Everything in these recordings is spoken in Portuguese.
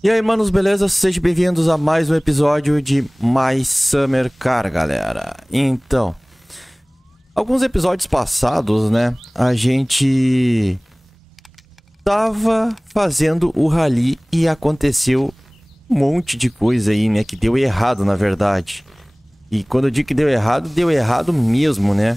E aí, manos, beleza? Sejam bem-vindos a mais um episódio de My Summer Car, galera. Então, alguns episódios passados, né, a gente tava fazendo o rally e aconteceu um monte de coisa aí, né, que deu errado, na verdade. E quando eu digo que deu errado, deu errado mesmo, né?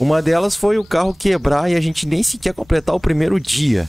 Uma delas foi o carro quebrar e a gente nem sequer completar o primeiro dia.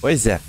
Pois é.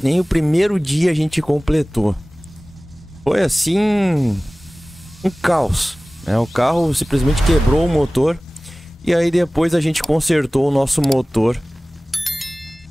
Nem o primeiro dia a gente completou. Foi assim. Um caos. Né? O carro simplesmente quebrou o motor. E aí depois a gente consertou o nosso motor.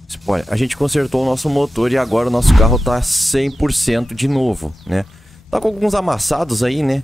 Spoiler, a gente consertou o nosso motor e agora o nosso carro tá 100% de novo, né? Tá com alguns amassados aí, né?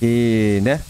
E, né?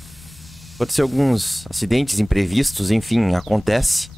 Pode ser alguns acidentes imprevistos, enfim, acontece.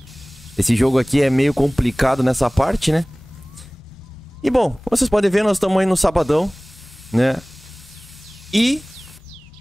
Esse jogo aqui é meio complicado nessa parte, né? E bom, como vocês podem ver, nós estamos aí no sabadão, né? E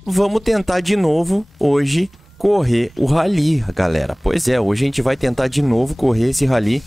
vamos tentar de novo hoje correr o rally, galera. Pois é, hoje a gente vai tentar de novo correr esse rally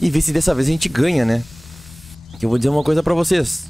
e ver se dessa vez a gente ganha, né? Que eu vou dizer uma coisa pra vocês.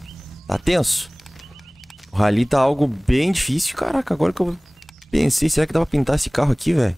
Tá tenso? O rally tá algo bem difícil. Caraca, agora que eu pensei, será que dá pra pintar esse carro aqui, velho?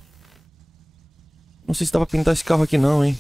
Não sei se dá pra pintar esse carro aqui não, hein?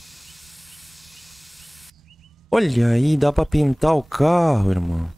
Olha aí, dá pra pintar o carro, irmão.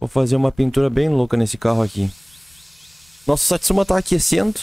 Vou fazer uma pintura bem louca nesse carro aqui. Nossa, Satsuma tá aquecendo.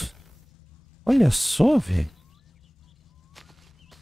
Olha só, velho.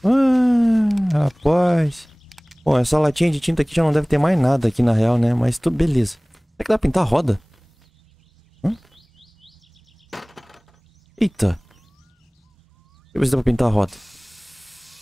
Ah, rapaz. Bom, essa latinha de tinta aqui já não deve ter mais nada aqui na real, né? Mas tudo beleza. Será que dá pra pintar a roda? Hã? Eita. Deixa eu ver se dá pra pintar a roda.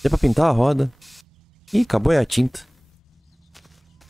Deu pra pintar a roda. Ih, acabou é a tinta.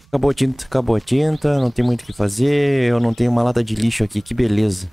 Acabou a tinta, acabou a tinta. Não tem muito o que fazer. Eu não tenho uma lata de lixo aqui. Que beleza.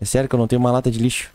É sério que eu não tenho uma lata de lixo?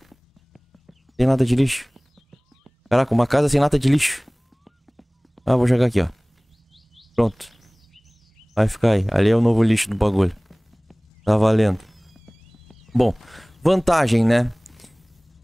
Tem lata de lixo? Caraca, uma casa sem lata de lixo. Ah, vou jogar aqui, ó. Pronto. Vai ficar aí. Ali é o novo lixo do bagulho. Tá valendo. Bom, vantagem, né?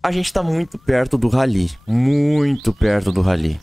A gente tá muito perto do rally. Muito perto do rally.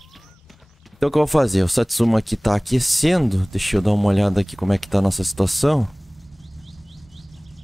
Então o que eu vou fazer? O Satsuma aqui tá aquecendo. Deixa eu dar uma olhada aqui como é que tá a nossa situação.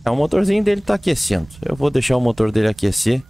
É, o motorzinho dele tá aquecendo. Eu vou deixar o motor dele aquecer.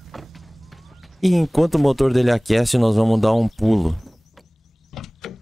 E enquanto o motor dele aquece, nós vamos dar um pulo.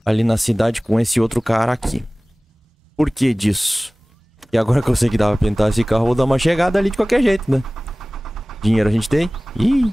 Ali na cidade com esse outro cara aqui. Por que disso? E agora que eu sei que dá pra pintar esse carro, vou dar uma chegada ali de qualquer jeito, né? Dinheiro a gente tem? Ih!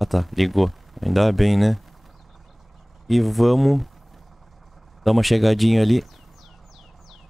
Ah tá, ligou. Ainda bem, né? E vamos... Dar uma chegadinha ali.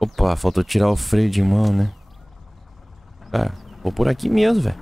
Opa, faltou tirar o freio de mão, né? Cara, vou por aqui mesmo, velho.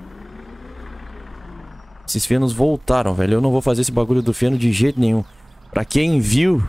Esses fenos voltaram, velho. Eu não vou fazer esse bagulho do feno de jeito nenhum. Pra quem viu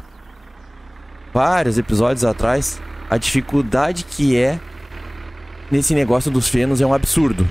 vários episódios atrás, a dificuldade que é nesse negócio dos fenos é um absurdo.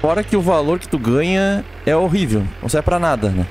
Fora que o valor que tu ganha é horrível. Não serve pra nada, né?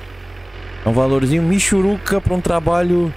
É um valorzinho michuruca pra um trabalho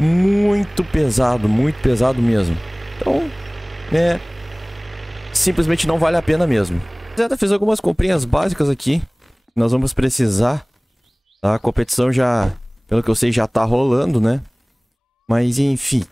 muito pesado, muito pesado mesmo. Então, é... Simplesmente não vale a pena mesmo. Já fiz algumas comprinhas básicas aqui. Nós vamos precisar. Tá? A competição já, pelo que eu sei, já tá rolando, né? Mas enfim.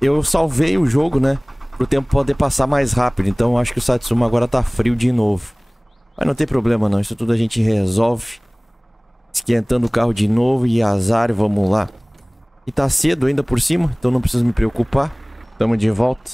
Eu salvei o jogo, né? Pro tempo poder passar mais rápido. Então acho que o Satsuma agora tá frio de novo. Mas não tem problema não. Isso tudo a gente resolve. Esquentando o carro de novo e azar, vamos lá. E tá cedo ainda por cima, então não preciso me preocupar. Tamo de volta.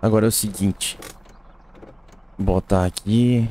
Agora é o seguinte. Botar aqui.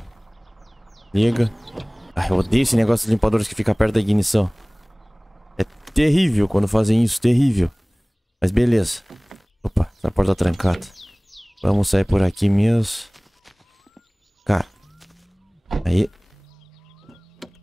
Liga. Ai, eu odeio esse negócio de limpadores que fica perto da ignição. É terrível quando fazem isso, terrível. Mas beleza. Opa, essa porta tá trancada. Vamos sair por aqui mesmo. Cara. Aí.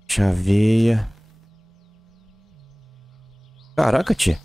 Chaveia. Caraca, tia.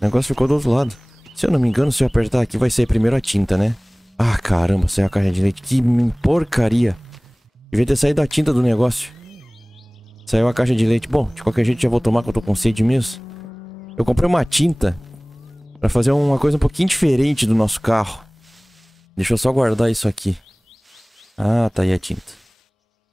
O negócio ficou do outro lado. Se eu não me engano, se eu apertar aqui, vai sair primeiro a tinta, né? Ah, caramba, saiu a caixa de leite. Que porcaria. Devia ter saído a tinta do negócio. Saiu a caixa de leite. Bom, de qualquer jeito já vou tomar que eu tô com sede mesmo. Eu comprei uma tinta pra fazer uma coisa um pouquinho diferente do nosso carro. Deixa eu só guardar isso aqui. Ah, tá aí a tinta.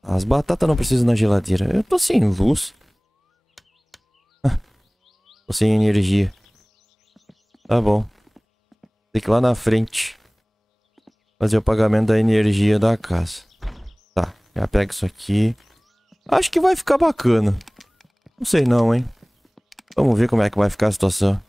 As batatas não precisam na geladeira. Eu tô sem luz. Ah, Tô sem energia. Tá bom. Tem que ir lá na frente. Fazer o pagamento da energia da casa. Tá, já pega isso aqui. Acho que vai ficar bacana. Não sei não, hein. Vamos ver como é que vai ficar a situação.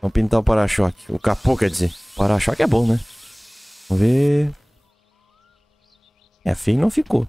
Vamos pintar o para-choque. O capô, quer dizer. Para-choque é bom, né? Vamos ver. É, feio não ficou.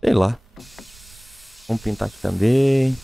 Sei lá. Vamos pintar aqui também.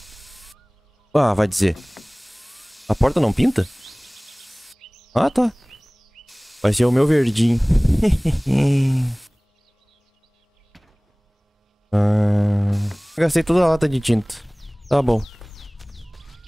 Ah, vai dizer. A porta não pinta? Ah, tá. Vai ser o meu verdinho. ah, gastei toda a lata de tinta. Tá bom.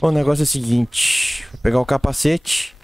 Bom, o negócio é o seguinte. Vou pegar o capacete.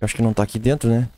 Eu acho que não tá aqui dentro, né?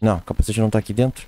Não, o capacete não tá aqui dentro.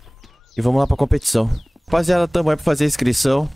E vamos lá pra competição. Rapaziada, tamo aí pra fazer a inscrição.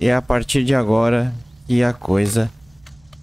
E é a partir de agora que a coisa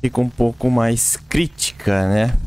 fica um pouco mais crítica, né?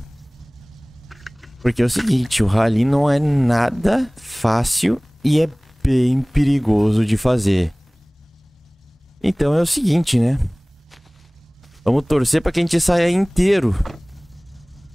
Porque é o seguinte, o rally não é nada fácil e é bem perigoso de fazer. Então é o seguinte, né? Vamos torcer para que a gente saia inteiro.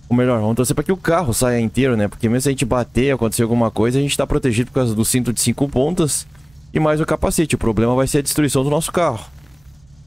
Ou melhor, vamos torcer para que o carro saia inteiro, né? Porque mesmo se a gente bater, acontecer alguma coisa, a gente tá protegido por causa do cinto de cinco pontas e mais o capacete. O problema vai ser a destruição do nosso carro.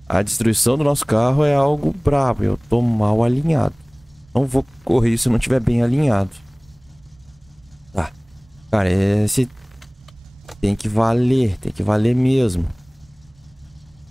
A destruição do nosso carro é algo brabo. Eu tô mal alinhado. Não vou correr se não estiver bem alinhado. Tá. Cara, esse tem que valer. Tem que valer mesmo.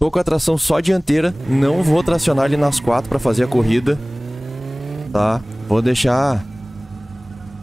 Tô com a tração só dianteira. Não vou tracionar ele nas quatro para fazer a corrida. Tá? Vou deixar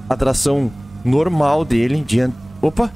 a tração normal dele. Diant... Opa!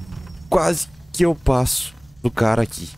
Quase que eu passo do cara aqui.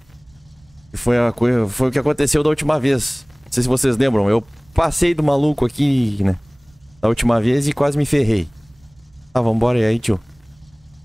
E foi, a coisa, foi o que aconteceu da última vez. Não sei se vocês lembram. Eu passei do maluco aqui, né? Da última vez e quase me ferrei. Ah, vambora aí, tio.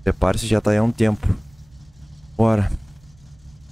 Prepare-se, já tá aí há um tempo. Bora.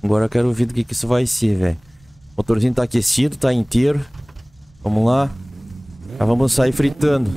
Agora eu quero ver do que, que isso vai ser, velho. O motorzinho tá aquecido, tá inteiro. Vamos lá. Já vamos sair fritando.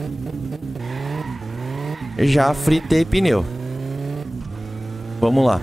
Já fritei pneu. Vamos lá.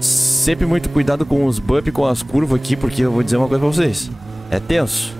Sempre muito cuidado com os bumps, com as curvas aqui, porque eu vou dizer uma coisa pra vocês. É tenso.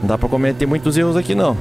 Não dá pra cometer muitos erros aqui, não.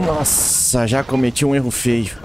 Nossa, já cometi um erro feio.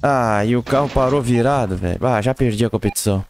Ah, e o carro parou virado, velho. Ah, já perdi a competição.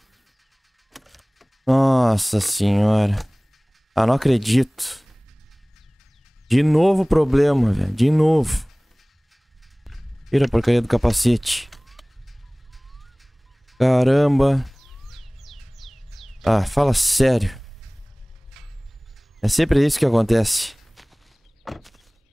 Nossa senhora. Ah, não acredito. De novo problema, velho. De novo. Tira a porcaria do capacete. Caramba. Ah, fala sério. É sempre isso que acontece.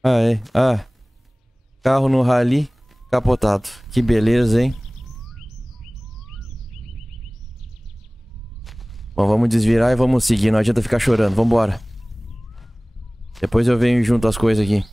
Ah, é. Ah. Carro no rally capotado. Que beleza, hein? Bom, vamos desvirar e vamos seguir. Não adianta ficar chorando. Vambora. Depois eu venho junto as coisas aqui.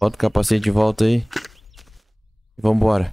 Bota o capacete de volta aí. Vambora.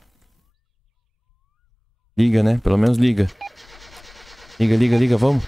Liga, né? Pelo menos liga. Liga, liga, liga. Vamos.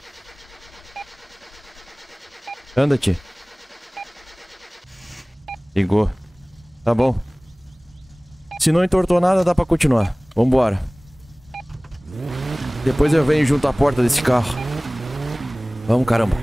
Anda, tia. Ligou. Tá bom. Se não entortou nada, dá pra continuar. Vambora. Depois eu venho junto à porta desse carro. Vamos, caramba.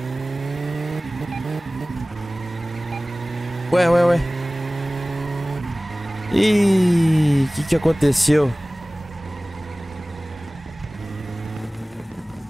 Ué, ué, ué. Ih, o que que aconteceu?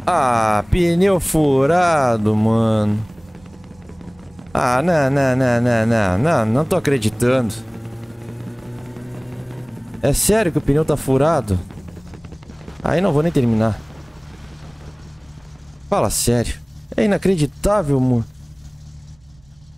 Ah, pneu furado, mano. Ah, não, não, não, não, não, não, não tô acreditando. É sério que o pneu tá furado? Aí não vou nem terminar. Fala sério. É inacreditável, mano.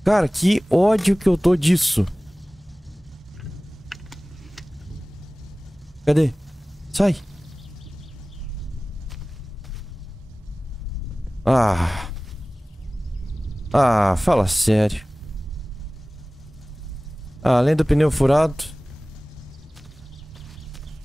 Cara, que ódio que eu tô disso. Cadê? Sai. Ah. Ah, fala sério. Ah, além do pneu furado.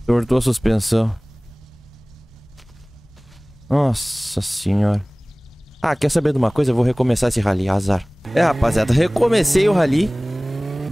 Tortou a suspensão. Nossa senhora. Ah, quer saber de uma coisa? Eu vou recomeçar esse rally, azar. É, rapaziada, recomecei o rally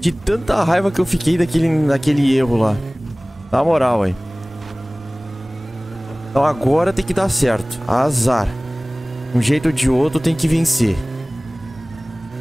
de tanta raiva que eu fiquei daquele, daquele erro lá. Na moral, aí. Então agora tem que dar certo. Azar. Um jeito ou de outro tem que vencer.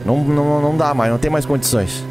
Não, não, não dá mais, não tem mais condições.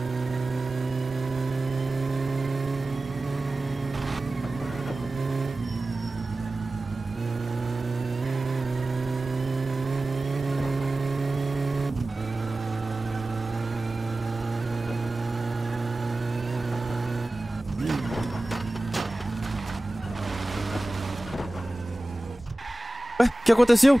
Ué, o que aconteceu?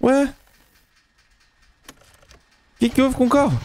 Ué? O que, que houve com o carro?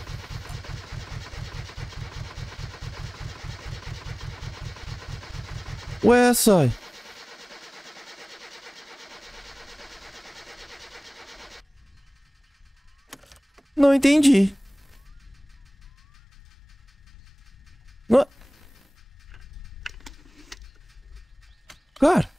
Ué, sai. Não entendi. Não... Cara,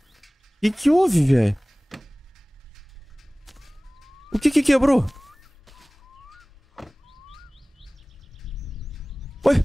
o que, que houve, velho? O que que quebrou? Ué?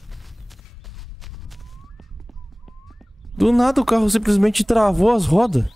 Do nada o carro simplesmente travou as rodas.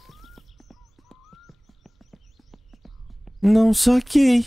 Não saquei.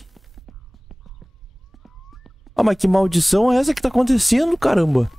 Ah, mas que maldição é essa que tá acontecendo, caramba?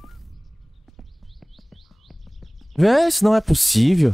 Véi, isso não é possível.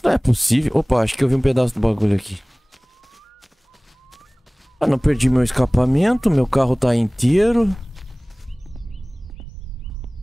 Isso não é possível. Opa, acho que eu vi um pedaço do bagulho aqui. Ah, não perdi meu escapamento. Meu carro tá inteiro.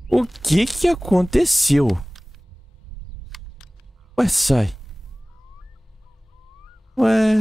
O que que aconteceu? Ué, sai. Ué...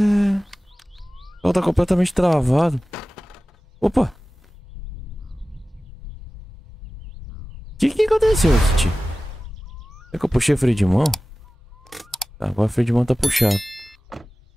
O tá completamente travado. Opa. O que que aconteceu, tio? É que eu puxei o freio de mão? Tá, agora o freio de mão tá puxado.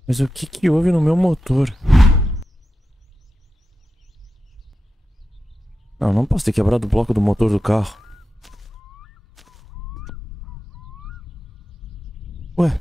Mas o que que houve no meu motor? Não, não posso ter quebrado o bloco do motor do carro. Ué,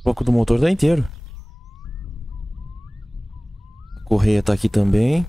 o bloco do motor tá inteiro. A correia tá aqui também.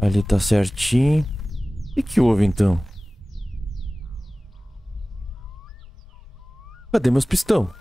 Ali tá certinho. O que que houve então? Cadê meus pistão?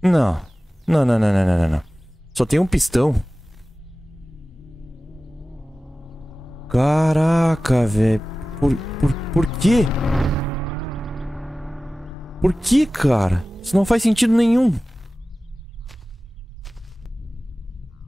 Não. Não, não, não, não, não, não. Só tem um pistão. Caraca, velho. Por, por, por quê? Por que, cara? Isso não faz sentido nenhum.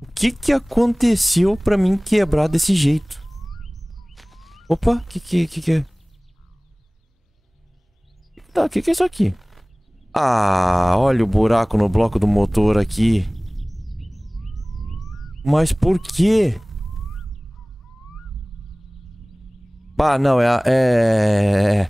O que que aconteceu pra mim quebrar desse jeito? Opa, que que que que... Tá, o que, que é isso aqui? Ah, olha o buraco no bloco do motor aqui. Mas por quê? Bah, não, é, é...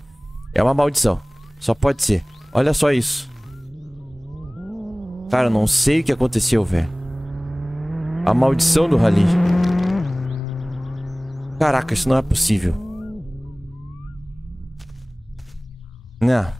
É uma maldição. Só pode ser. Olha só isso. Cara, não sei o que aconteceu, velho. A maldição do rally. Caraca, isso não é possível. Não.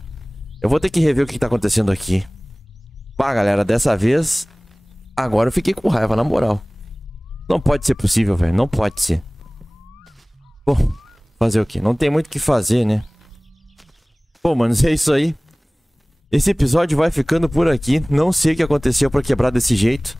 Eu vou ter que rever o que tá acontecendo aqui. Pá, galera, dessa vez... Agora eu fiquei com raiva, na moral. Não pode ser possível, velho. Não pode ser. Bom, fazer o quê? Não tem muito o que fazer, né? Bom, manos, é isso aí. Esse episódio vai ficando por aqui. Não sei o que aconteceu pra quebrar desse jeito.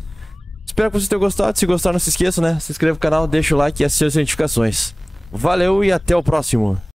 Espero que vocês tenham gostado. Se gostar, não se esqueça, né? Se inscreva no canal, deixa o like e ative as notificações. Valeu e até o próximo.